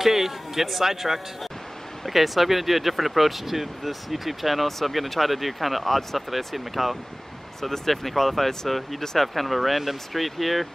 Okay, get sidetracked. Okay, so I'm to do a different approach to this YouTube channel. So I'm to try to do kind of odd stuff that I see in Macau. So this definitely qualifies. So you just have kind of a random street here.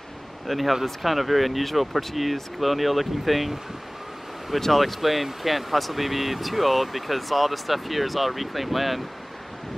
Then you have this kind of very unusual Portuguese colonial looking thing, which I'll explain can't possibly be too old because all the stuff here is all reclaimed land.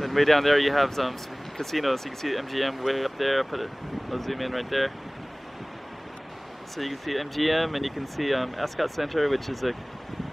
Then way down there you have some, some casinos. You can see the MGM way up there. I'll put it, I'll zoom in right there. So you can see MGM and you can see um, Ascot Center, which is a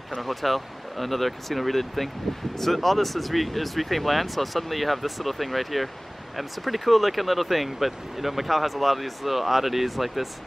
kind of hotel, another casino related thing. So all this is, re is reclaimed land, so suddenly you have this little thing right here. And it's a pretty cool looking little thing, but you know Macau has a lot of these little oddities like this.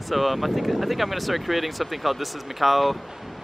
So um, I think I think I'm gonna start creating something called This Is Macau,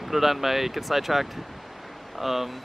put it on my Get Sidetracked um,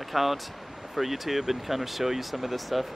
account for YouTube and kind of show you some of this stuff.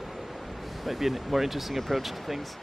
Might be a more interesting approach to things.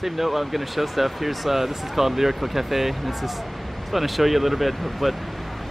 Same note while I'm going to show stuff. Here's uh, this is called Lyrical Cafe, and it's just, just want to show you a little bit of what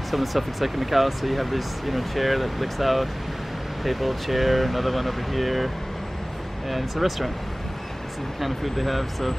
some of the stuff looks like in Macau. So you have this you know chair that looks out, table, chair, another one over here, and it's a restaurant. This is the kind of food they have. So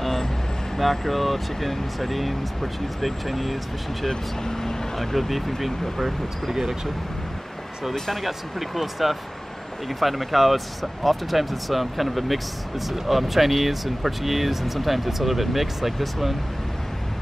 um, mackerel, chicken, sardines, Portuguese baked Chinese, fish and chips, uh, grilled beef and green pepper. Looks pretty good actually. So they kind of got some pretty cool stuff you can find in Macau. It's oftentimes it's um, kind of a mix. It's um, Chinese and Portuguese, and sometimes it's a little bit mixed, like this one.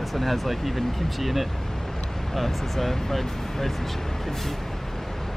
This one has like even kimchi in it. Uh, this is uh, fried rice and kimchi.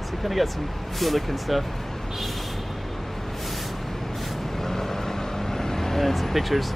So you kind of got some cool looking stuff. And some pictures.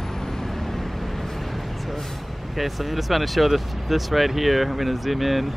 So, okay, so I'm just going to show this, this right here. I'm going to zoom in.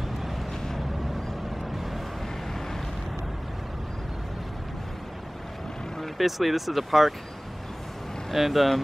Basically this is a park. And um,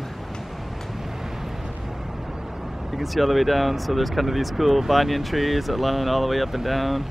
you can see all the way down. So there's kind of these cool banyan trees that line all the way up and down.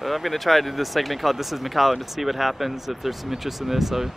So I'm going to try to do this segment called This is Macau and to see what happens if there's some interest in this. So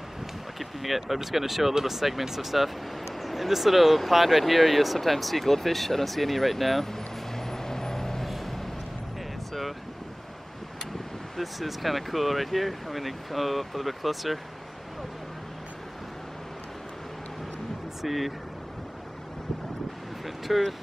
I'll keep doing it. I'm just going to show a little segments of stuff. In this little pond right here you sometimes see goldfish. I don't see any right now so this is kind of cool right here. I'm to go up a little bit closer. You can see different turf.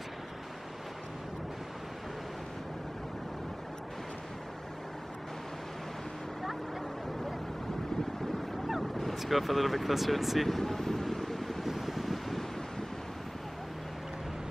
Let's go up a little bit closer and see.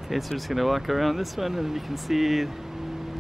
Okay, so we're just to walk around this one and you can see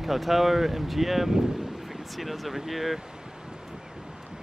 Macau Tower, MGM, casinos over here,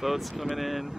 boats coming in.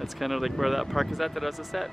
That's kind of like where that park is at that I was just at.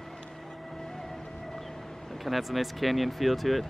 It kind of has a nice canyon feel to it.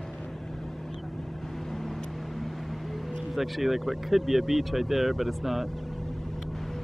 There's actually like what could be a beach right there, but it's not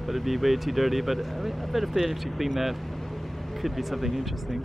but it'd be way too dirty. But I, mean, I bet if they actually clean that, could be something interesting.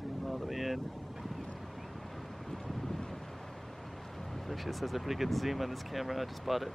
Zoom all the way in. Actually, this has a pretty good zoom on this camera. I just bought it.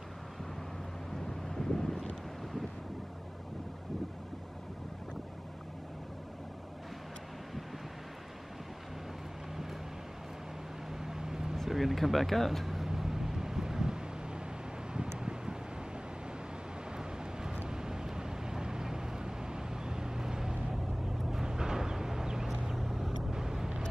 Come back out.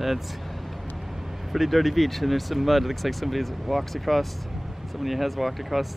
That's pretty dirty beach and there's some mud. It looks like somebody walks across, somebody has walked across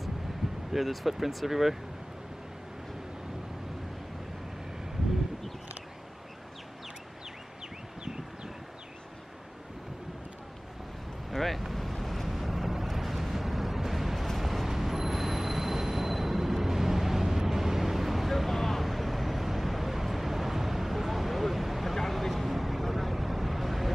there. There's footprints everywhere.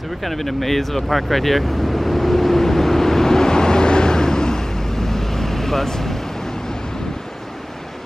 So we're kind of in a maze of a park right here. Bus.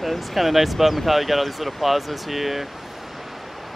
It's kind of nice about Macau. You got all these little plazas here.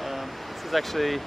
Um, this is actually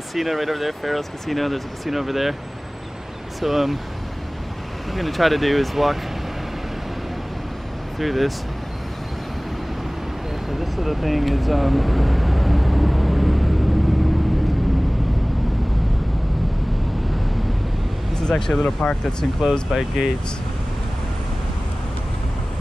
casino right over there, Pharaoh's Casino. There's a casino over there. So um, what I'm gonna try to do is walk through this. So this little thing is um, This is actually a little park that's enclosed by gates.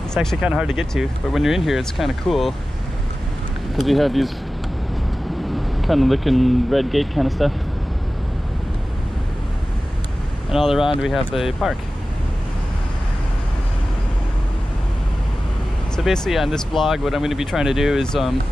It's actually kind of hard to get to, but when you're in here, it's kind of cool because we have these kind of looking red gate kind of stuff. And all around we have the park. So basically on this vlog, what I'm going to be trying to do is um,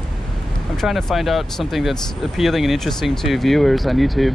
I'm trying to find out something that's appealing and interesting to viewers on YouTube.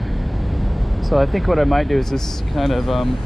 So I think what I might do is this kind of, um,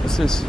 what's this?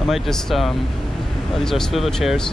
I might just, um, oh, these are swivel chairs.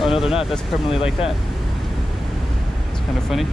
Oh no, they're not. That's permanently like that. It's kind of funny.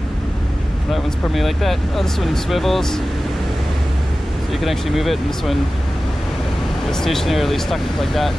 That one's permanently like that. Oh, this one swivels. So you can actually move it, and this one is stationarily stuck like that.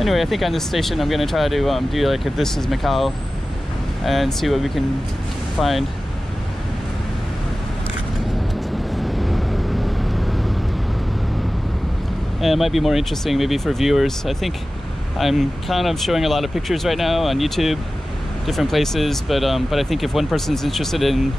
Anyway, I think on this station I'm going to try to um, do like if this is Macau and see what we can find. And it might be more interesting maybe for viewers. I think I'm kind of showing a lot of pictures right now on YouTube, different places, but um, but I think if one person's interested in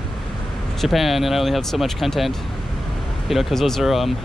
Japan and I only have so much content, you know, because those are, um,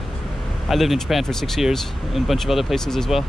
I lived in Japan for six years and a bunch of other places as well.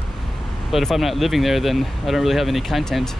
But if I'm not living there, then I don't really have any content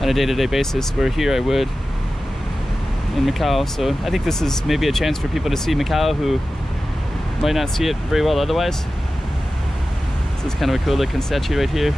on a day-to-day -day basis, where here I would in Macau. So I think this is maybe a chance for people to see Macau who might not see it very well otherwise. Is kind of a cool looking statue right here.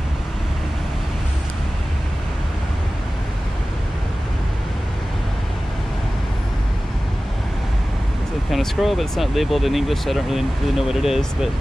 It's a kind of scroll, but it's not labeled in English, so I don't really, really know what it is. But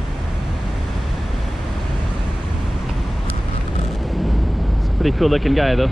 it's a pretty cool looking guy though.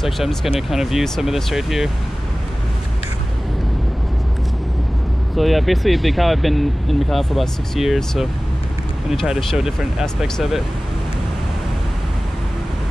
So actually I'm just going to kind of view some of this right here. So yeah, basically Macau, I've been in Macau for about six years, so I'm gonna try to show different aspects of it.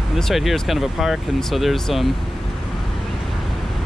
And this right here is kind of a park, and so there's um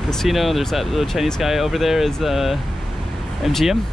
casino, there's that little Chinese guy over there is uh, MGM.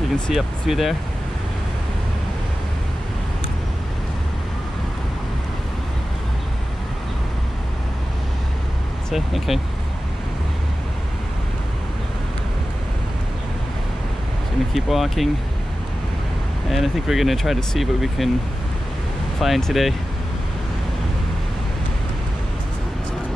You can see up through there. So, okay. Gonna keep walking and I think we're gonna try to see what we can find today.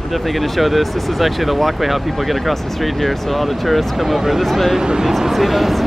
I'm definitely gonna show this. This is actually the walkway how people get across the street here. So all the tourists come over this way from these casinos,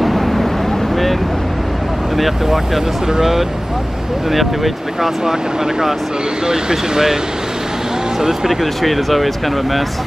in, and they have to walk down this little road. Then they have to wait to the crosswalk and run across. So there's no efficient way. So this particular street is always kind of a mess.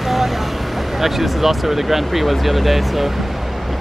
Actually, this is also where the Grand Prix was the other day. So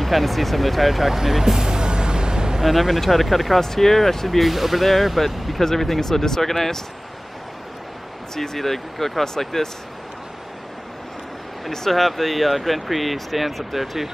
kind of see some of the tire tracks maybe. And I'm going to try to cut across here. I should be over there, but because everything is so disorganized, it's easy to go across like this. And you still have the uh, Grand Prix stands up there too.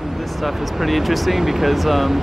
And this stuff is pretty interesting because um,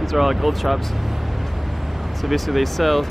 these are all gold shops. So basically they sell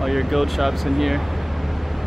all your gold shops in here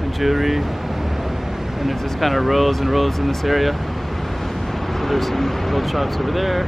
and jewelry. And there's just kind of rows and rows in this area. So there's some gold shops over there.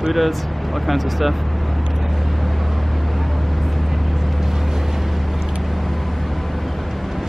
Buddhas, all kinds of stuff.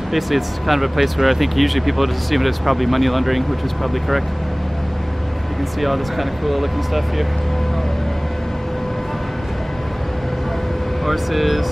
Basically, it's kind of a place where I think usually people just assume it is probably money laundering, which is probably correct. You can see all this kind of cool looking stuff here. Horses,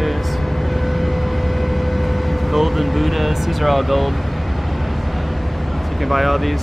there's golden Buddhas. These are all gold. So you can buy all these.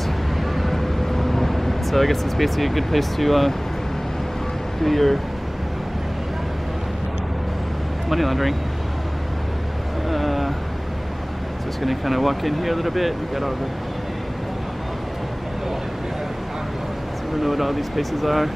So I guess it's basically a good place to uh, do your money laundering. Uh, just gonna kind of walk in here a little bit. We got all the. So don't know what all these places are.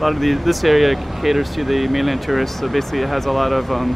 A lot of the this area caters to the mainland tourists. So basically, it has a lot of um,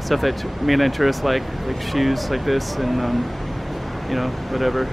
stuff that mainland tourists like, like shoes like this and um, you know whatever.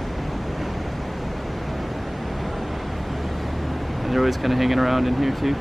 And they're always kind of hanging around in here too.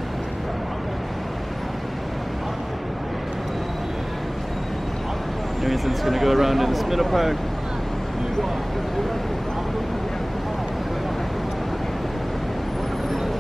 I'm gonna go around in this middle part.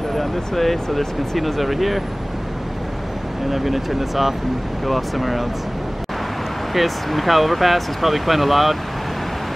Go this way, so there's casinos over here. And I'm gonna turn this off and go off somewhere else. Okay, this Macau overpass is probably quite loud.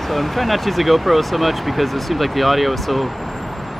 So I'm trying not to use the GoPro so much because it seems like the audio is so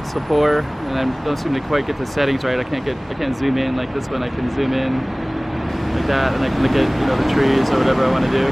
so poor and I don't seem to quite get the settings right. I can't get I can't zoom in like this one. I can zoom in like that and I can look at you know the trees or whatever I want to do.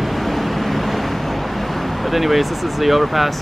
But anyways, this is the overpass.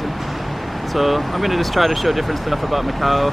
So I'm gonna just try to show different stuff about Macau.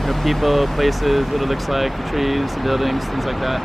You know, people, places, what it looks like, the trees, the buildings, things like that.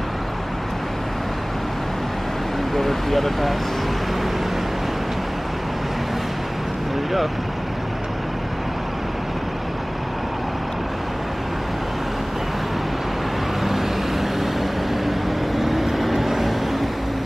And go over to the other pass. There you go.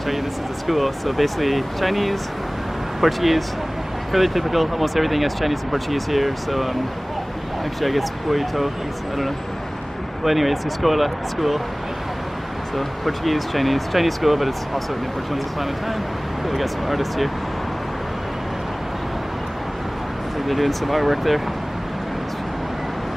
This is the school. So basically Chinese, Portuguese, fairly typical. Almost everything has Chinese and Portuguese here. So um, actually I guess Boito, I, guess, I don't know. Well anyway, it's escola, school. So Portuguese, Chinese, Chinese school, but it's also in Portuguese once upon a time. Cool, we got some artists here. I think they're doing some artwork there.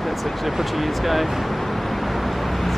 That's actually a Portuguese guy.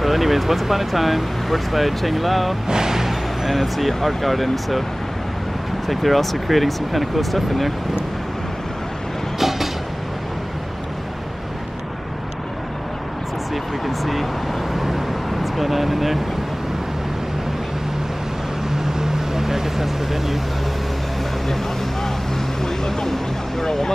So anyways, Once Upon a Time, works by Cheng Lao, and it's the art garden, so I think they're also creating some kind of cool stuff in there. Let's just see if we can see in there. Okay, I guess that's the venue.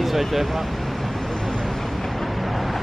He's right there.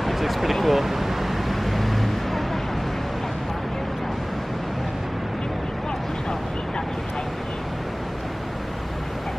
Which looks pretty cool.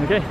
Okay.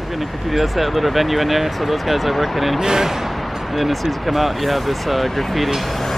We're gonna continue. That's that little venue in there. So those guys are working in here. And then as soon as you come out, you have this uh, graffiti.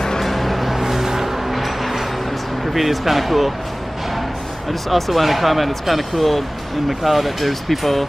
Graffiti is kind of cool. I just also want to comment, it's kind of cool in Macau that there's people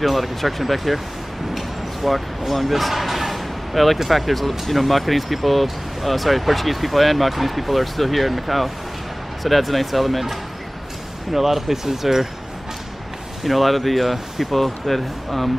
doing a lot of construction back here. Just walk along this. But I like the fact there's, you know, Macanese people, uh, sorry, Portuguese people and Macanese people are still here in Macau. So that's a nice element. You know, a lot of places are, you know, a lot of the uh, people that um,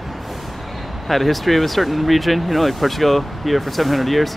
had a history of a certain region, you know, like Portugal here for 700 years,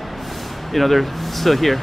you know, they're still here.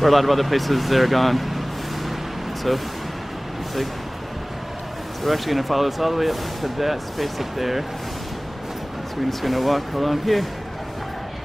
Where a lot of other places, they're gone. So, like, so we're actually going to follow this all the way up to that space up there. So we're just going to walk along here.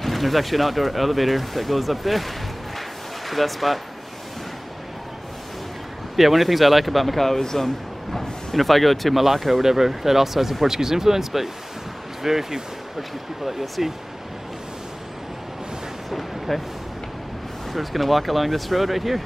And there's actually an outdoor elevator that goes up there to that spot. Yeah, one of the things I like about Macau is, um, you know, if I go to Malacca or whatever, that also has a Portuguese influence, but there's very few Portuguese people that you'll see. Okay. So we're just gonna walk along this road right here.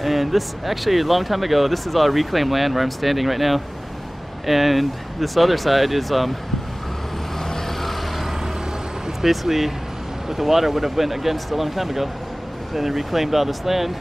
And this, actually a long time ago, this is all reclaimed land where I'm standing right now. And this other side is, um, it's basically what the water would have went against a long time ago. Then they reclaimed all this land.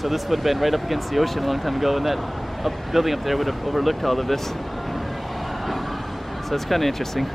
So this would have been right up against the ocean a long time ago, and that up, building up there would have overlooked all of this. So it's kind of interesting.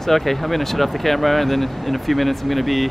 So okay, I'm gonna shut off the camera, and then in a few minutes I'm gonna be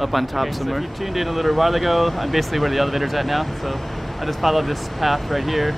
up on top Okay, somewhere. if if you tuned in a little while ago, I'm basically where the elevator's at now. So I just followed this path right here,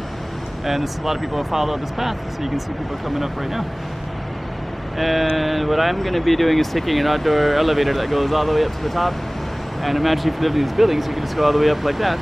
and there's a lot of people who follow this path, so you can see people coming up right now. And what I'm going to be doing is taking an outdoor elevator that goes all the way up to the top. And imagine if you live in these buildings, you can just go all the way up like that.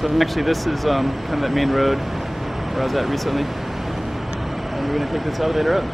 So actually, this is um, kind of that main road where I was at recently. And we're going to take this elevator up.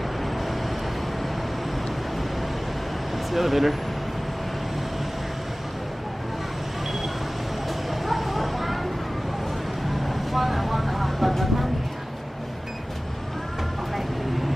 That's the elevator.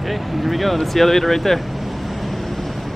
Okay, go. That's the elevator right there.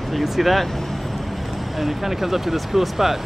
So you can see that. And it kind of comes up to this cool spot.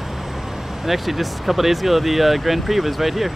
And actually, just a couple days ago, the uh, Grand Prix was right here.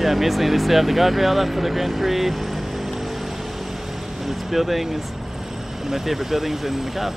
Yeah, amazingly, they still have the guardrail up for the Grand Prix. And this building is one of my favorite buildings in Macau.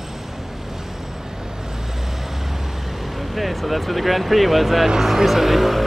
Okay, so that's where the Grand Prix was at just recently.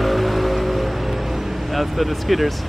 For the scooters.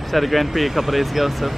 Just had a Grand Prix a couple days ago, so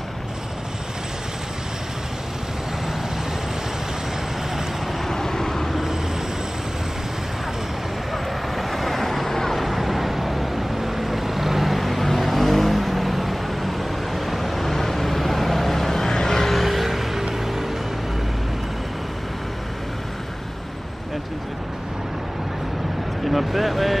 Came up that way.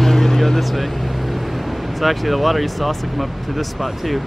Now we're gonna go this way. So actually the water used to also come up to this spot too.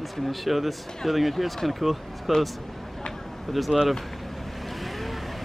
Just gonna show this building right here. It's kind of cool. It's closed, but there's a lot of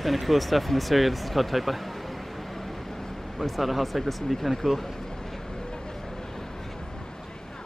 kind of cool stuff in this area. This is called Taipa. Always thought a house like this would be kind of cool.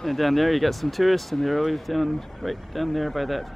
And down there you got some tourists and they're always down right down there by that.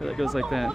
That goes like that.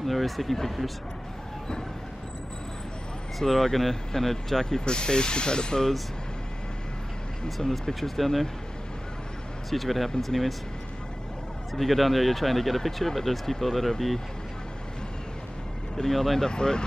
And they're always taking pictures. So they're all gonna kind of jockey for space to try to pose in some of those pictures down there. See usually what happens anyways. So if you go down there, you're trying to get a picture, but there's people that'll be getting all lined up for it.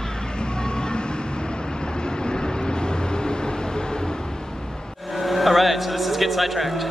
Alright, so this is Get Sidetracked.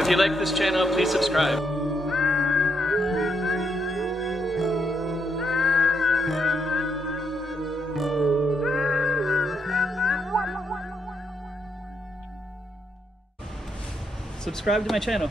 If you like this channel, please subscribe. Subscribe to my channel.